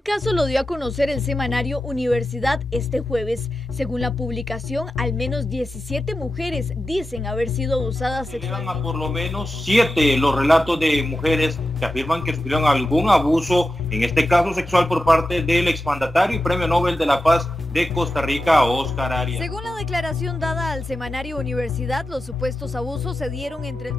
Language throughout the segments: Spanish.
El caso lo dio a conocer el semanario Universidad este jueves. Según la publicación, al menos 17 mujeres dicen haber sido abusadas sexualmente. a por lo menos 7 los relatos de mujeres que afirman que sufrieron algún abuso, en este caso sexual, por parte del exmandatario y Premio Nobel de la Paz de Costa Rica, Oscar Arias. Según la declaración dada al semanario Universidad, los supuestos abusos se dieron entre el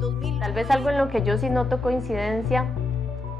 2000. Tal vez algo en lo que yo sí noto coincidencia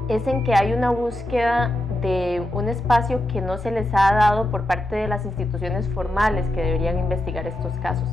es en que hay una búsqueda de un espacio que no se les ha dado por parte de las instituciones formales que deberían investigar estos casos.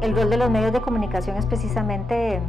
El rol de los medios de comunicación es precisamente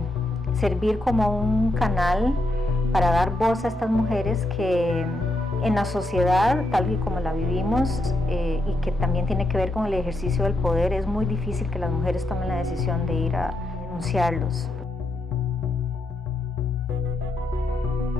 servir como un canal para dar voz a estas mujeres que en la sociedad, tal y como la vivimos, eh, y que también tiene que ver con el ejercicio del poder, es muy difícil que las mujeres tomen la decisión de ir a denunciarlos.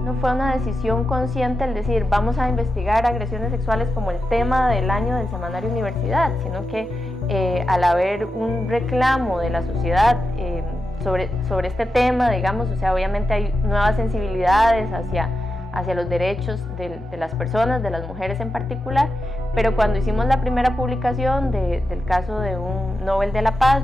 No fue una decisión consciente el decir vamos a investigar agresiones sexuales como el tema del año del semanario universidad, sino que eh, al haber un reclamo de la sociedad eh, sobre, sobre este tema, digamos, o sea, obviamente hay nuevas sensibilidades hacia, hacia los derechos de, las personas, de las mujeres en particular, pero cuando hicimos la primera publicación del caso de un Nobel de la Paz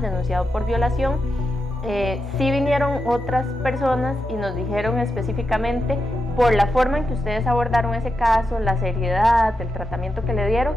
denunciado por violación, eh, sí vinieron otras personas y nos dijeron específicamente por la forma en que ustedes abordaron ese caso, la seriedad, el tratamiento que le dieron,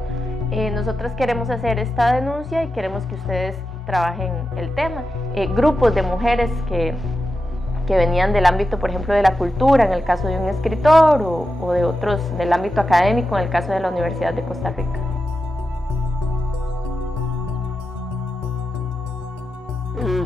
eh, nosotros queremos hacer esta denuncia y queremos que ustedes trabajen el tema. Eh, grupos de mujeres que, que, venían del ámbito, por ejemplo, de la cultura, en el caso de un escritor, o, o de otros del ámbito académico, en el caso de la Universidad de Costa Rica.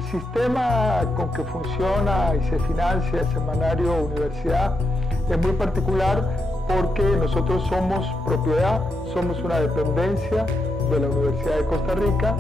El sistema con que funciona y se financia el semanario universidad es muy particular porque nosotros somos propiedad, somos una dependencia de la Universidad de Costa Rica,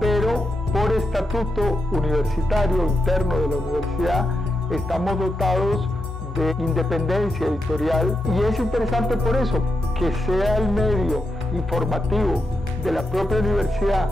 pero por estatuto universitario interno de la universidad estamos dotados de independencia editorial y es interesante por eso que sea el medio informativo de la propia universidad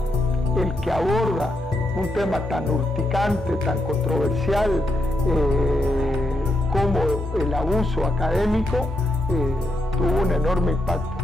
el que aborda un tema tan urticante, tan controversial eh, como el abuso académico, eh, tuvo un enorme impacto.